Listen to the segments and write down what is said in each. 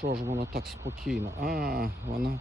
що ж вона так спокійно? А, вона.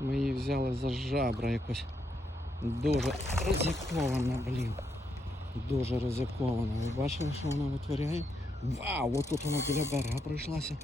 Ми її взяли за жабра якось. Дуже ризикована, блін. Дуже ризикована. Ви бачили, що вона витворяє? Вау! Отут вона біля берега пройшлася.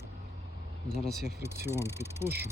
Зараз я фрикціон підпущу.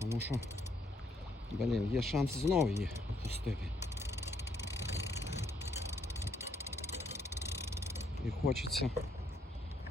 Тому що, блін, є шанс знову її опустити. І хочеться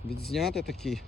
відзняти такий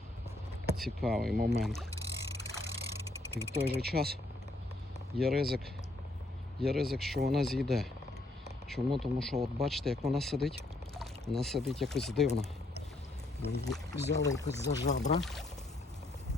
цікавий момент. І в той же час є ризик, є ризик, що вона з'їде. Чому? Тому що от бачите, як вона сидить, вона сидить якось дивно. Взяли якось за жабра.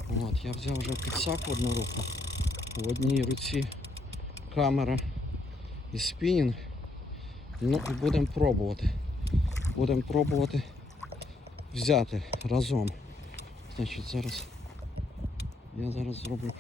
От, я взяв вже підсак в одну руку. В одній руці камера і спінінг. Ну і будемо пробувати. Будемо пробувати взяти разом. Значить, зараз я зараз зроблю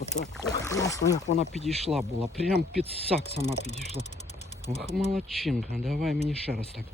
отак. Ох, класно, як вона підійшла була. Прям під сак сама підійшла. Ох, молодчинка, давай мені ще раз так.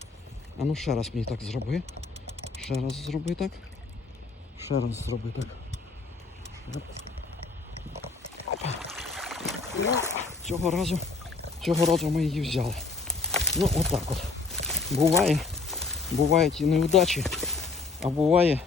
А ну ще раз мені так зроби. Ще раз зроби так. Ще раз зроби так. Оп. Опа. Ну, цього разу, цього разу ми її взяли. Ну, отак от. Буває, бувають і неудачі, а буває,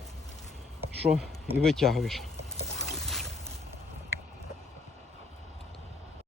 що і витягуєш.